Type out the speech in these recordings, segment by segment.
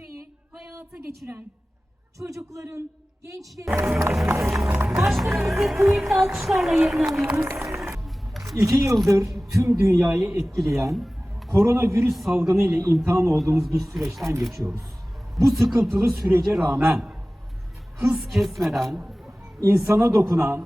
projeyi hayata geçiren çocukların, gençlerin, başkanımızı kuvvetli alkışlarla yerine alıyoruz. İki yıldır tüm dünyayı etkileyen koronavirüs salgını ile imtihan olduğumuz bir süreçten geçiyoruz. Bu sıkıntılı sürece rağmen hız kesmeden, insana dokunan,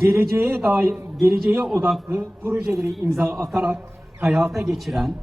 geleceğe dair, geleceğe odaklı projeleri imza atarak hayata geçiren,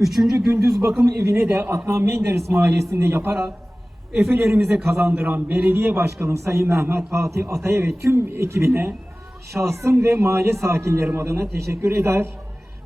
3. Gündüz Bakım Evi'ne de Adnan Menderes Mahallesi'nde yaparak Efelerimize kazandıran Belediye Başkanım Sayın Mehmet Fatih Atay'a ve tüm ekibine şahsım ve mahalle sakinlerim adına teşekkür eder.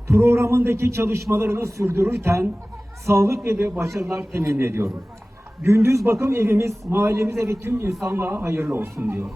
Programındaki çalışmalarını sürdürürken sağlık ve başarılar temenni ediyorum. Gündüz bakım evimiz mahallemize ve tüm insanlığa hayırlı olsun diyor.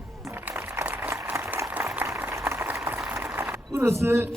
Burası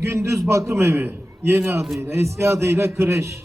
gündüz bakım evi. Yeni adıyla, eski adıyla kreş.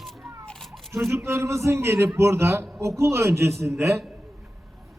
Çocuklarımızın gelip burada okul öncesinde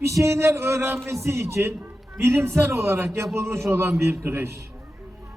bir şeyler öğrenmesi için bilimsel olarak yapılmış olan bir kreş.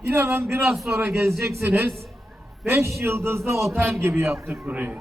İnanın biraz sonra gezeceksiniz. Beş yıldızlı otel gibi yaptık burayı.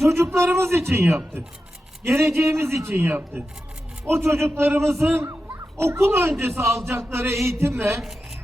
Çocuklarımız için yaptık. Geleceğimiz için yaptık. O çocuklarımızın okul öncesi alacakları eğitimle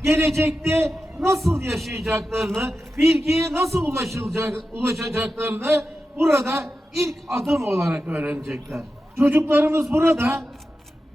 gelecekte nasıl yaşayacaklarını, bilgiye nasıl ulaşılacak, ulaşacaklarını burada ilk adım olarak öğrenecekler. Çocuklarımız burada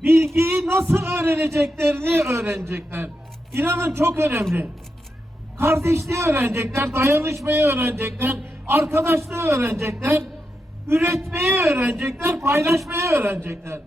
bilgiyi nasıl öğreneceklerini öğrenecekler. İnanın çok önemli. Kardeşliği öğrenecekler, dayanışmayı öğrenecekler, arkadaşlığı öğrenecekler, üretmeyi öğrenecekler, paylaşmayı öğrenecekler.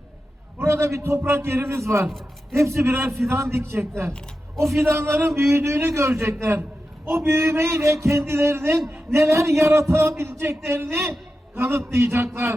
Burada bir toprak yerimiz var. Hepsi birer fidan dikecekler. O fidanların büyüdüğünü görecekler. O büyümeyle kendilerinin neler yaratabileceklerini kanıtlayacaklar.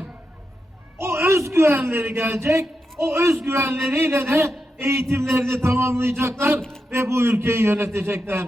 O özgüvenleri gelecek. O özgüvenleriyle de eğitimlerini tamamlayacaklar ve bu ülkeyi yönetecekler.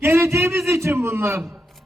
Geleceğimiz için bunlar.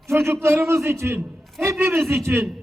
Çocuklarımız için, hepimiz için,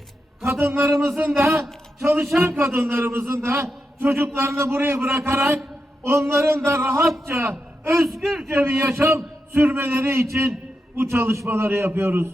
kadınlarımızın da, çalışan kadınlarımızın da çocuklarını buraya bırakarak onların da rahatça, özgürce bir yaşam sürmeleri için bu çalışmaları yapıyoruz.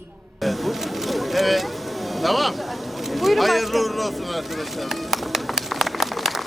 Evet, tamam. Buyurun Hayırlı başkanım. uğurlu olsun arkadaşlar.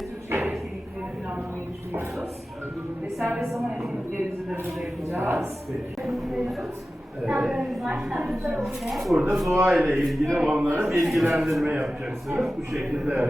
etkinlikleri planlamayı düşünüyoruz. Ve serbest zaman etkinliklerimizi de burada yapacağız. Olacak. Burada doğa ile ilgili onlara bilgilendirme yapacaksınız. Bu şekilde.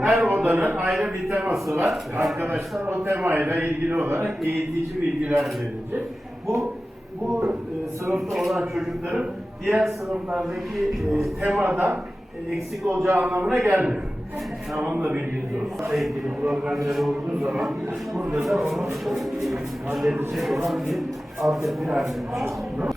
Her odanın ayrı bir teması var. Arkadaşlar o temayla ilgili olarak eğitici bilgiler verilecek. Bu bu e, sınıfta olan çocukların diğer sınıflardaki e, temadan e, eksik olacağı anlamına gelmiyor. Tamam da bilginiz olsun. İlgili problemleri olduğu zaman burada da onu halledecek olan bir altyapı yardımcı.